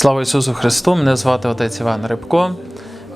Слава Ісусу Христу! Мене звати отець Іван Рибко.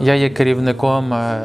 Я є керівником е,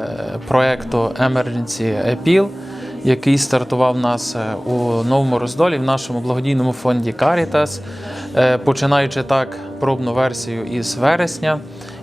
проєкту Emergency Appeal, який стартував нас е, у новому роздолі в нашому благодійному фонді Caritas, Е, починаючи так пробну версію із вересня.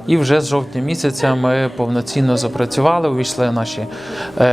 І вже з жовтня місяця ми повноцінно запрацювали, увійшли наші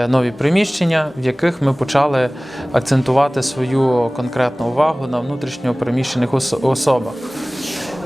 нові приміщення, в яких ми почали акцентувати свою конкретну увагу на внутрішньо переміщених особах.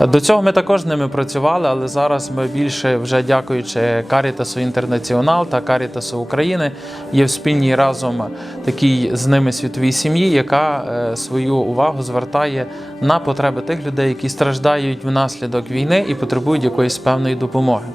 До цього ми також ними працювали, але зараз ми більше, вже дякуючи Карітасу Інтернаціонал та Карітасу України, є в спільній разом такій з ними світовій сім'ї, яка е, свою увагу звертає на потреби тих людей, які страждають внаслідок війни і потребують якоїсь певної допомоги.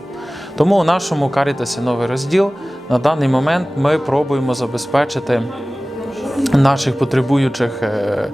Тому у нашому Карітасі новий розділ на даний момент ми пробуємо забезпечити наших потребуючих е,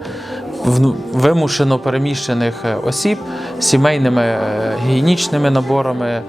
вимушено переміщених е, осіб сімейними е, гігієнічними наборами,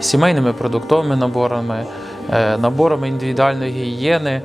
сімейними продуктовими наборами, е, наборами індивідуальної гігієни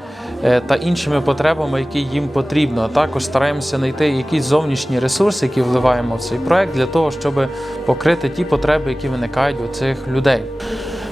та іншими потребами, які їм потрібно. Також стараємося знайти якісь зовнішні ресурси, які вливаємо в цей проект, для того, щоб покрити ті потреби, які виникають у цих людей.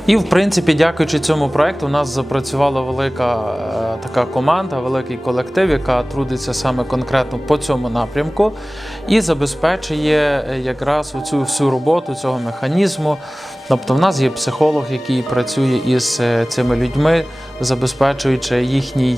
І в принципі, дякуючи цьому проекту, у нас запрацювала велика е, така команда, великий колектив, яка трудиться саме конкретно по цьому напрямку, і забезпечує е, якраз цю всю роботу цього механізму. Тобто, в нас є психолог, який працює із е, цими людьми, забезпечуючи їхній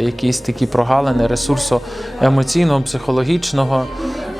якісь такі прогалини ресурсу емоційного, психологічного.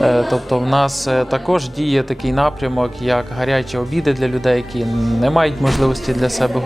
Е, Тобто, в нас е, також діє такий напрямок, як гарячі обіди для людей, які не мають можливості для себе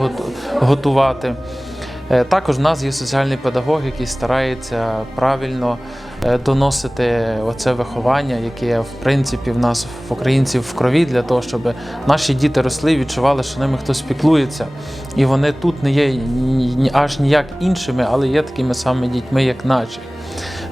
готувати. Е, Також в нас є соціальний педагог, який старається правильно доносити оце виховання, яке в принципі в нас в українців в крові, для того, щоб наші діти росли відчували, що ними хтось піклується. І вони тут не є аж ніяк іншими, але є такими самими дітьми, як наші.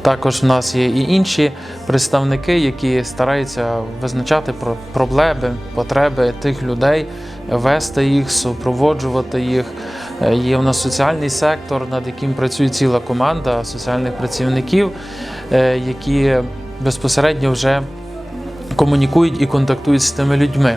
Також в нас є і інші представники, які стараються визначати про- проблеми, потреби тих людей, вести їх, супроводжувати їх. Е, Є у нас соціальний сектор, над яким працює ціла команда соціальних працівників, е, які безпосередньо вже комунікують і контактують з тими людьми.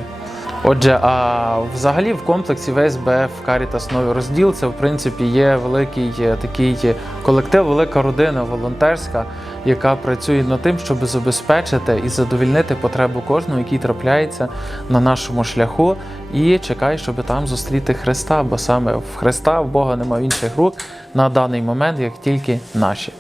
Отже, а взагалі в комплексі весь БФ Карітас новий розділ це в принципі є великий е, такий колектив, велика родина волонтерська, яка працює над тим, щоб забезпечити і задовільнити потребу кожного, який трапляється на нашому шляху, і чекає, щоб там зустріти Христа, бо саме в Христа, в Бога немає інших рук на даний момент, як тільки наші.